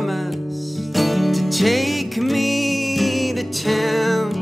promised to take me to town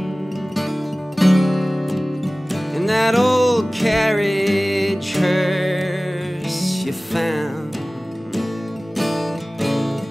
in that old carriage hearse you found.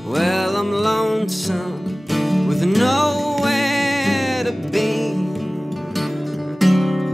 Well, I'm lonesome with nowhere to be.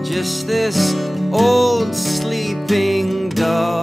Just this old sleeping dog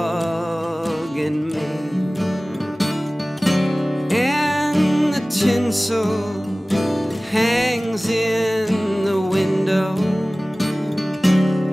the hangs in the window.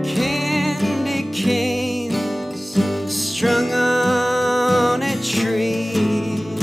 Candy canes strung on a tree.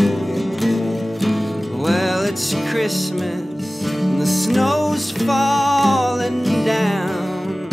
Well, it's Christmas and the snow's falling down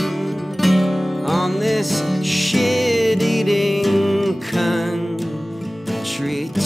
on this shit eating country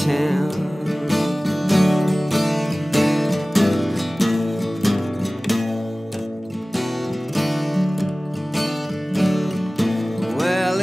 town.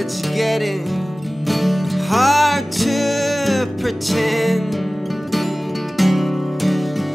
It's getting hard to pretend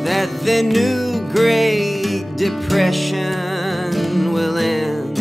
that the new Great Depression will end,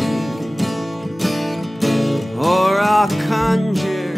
or I'll conjure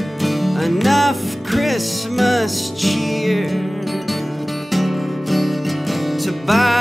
enough Christmas cheer to buy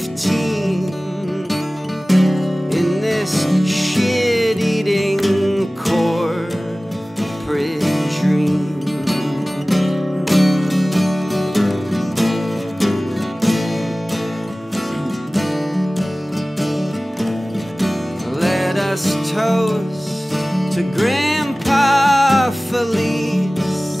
Let toast to Grandpa Felice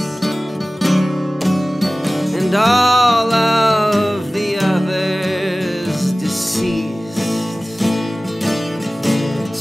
and all of the others deceased.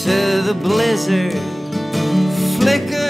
To the blizzard flickering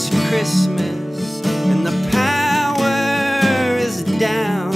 it's Christmas and the power is down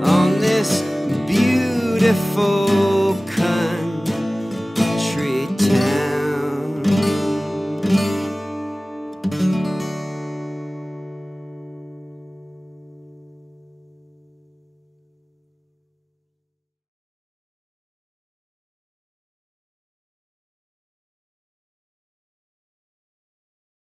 on this beautiful